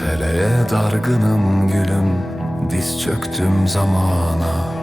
Feleğe dargınım gülüm Diz çöktüm zamana.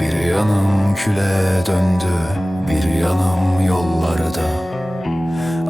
Bir yanım küle döndü Bir yanım yollarda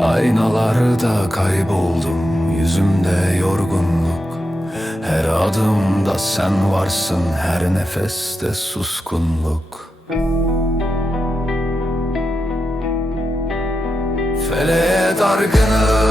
Aynalarda kayboldum. Yüzümde yorgunluk Her adımda sen varsın Her nefeste suskunluk. Feleğe dargınım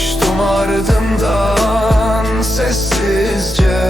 Koştum ardından sessizce.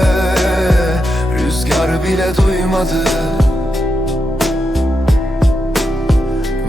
Rüzgar bile duymadı.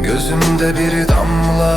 Gözümde bir damla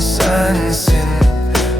sensin.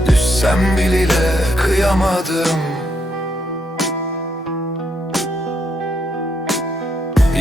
Düşsem bile kıyamadım.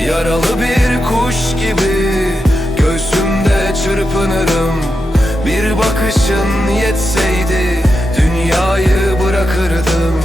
Yaralı bir kuş gibi Göğsümde çırpınırım Bir bakışın yetseydi Dünyayı bırakırdım.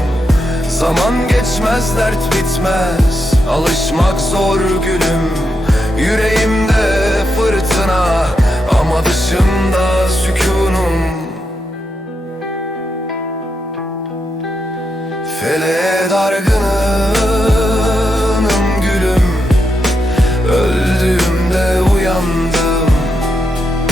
Zaman geçmez dert bitmez. Alışmak zor gülüm. Yüreğimde fırtına Ama dışımda sükunum. Feleğe dargınım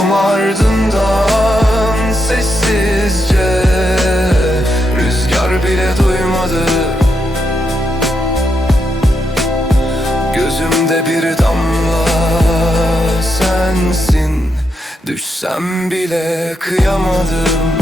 Koştum ardından sessizce Rüzgar bile duymadı. Gözümde bir damla sensin Düşsem bile kıyamadım.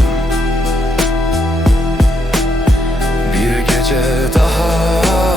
Bir gece daha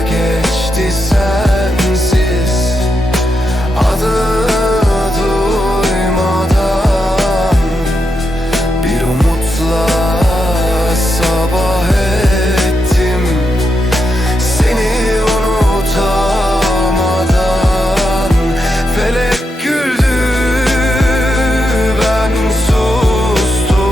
geçti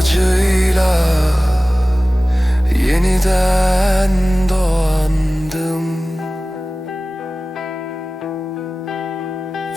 acıyla Yeniden doğandım.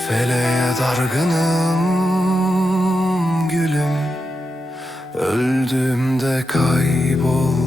Feleğe dargınım gülüm. Öldüğümde kaybol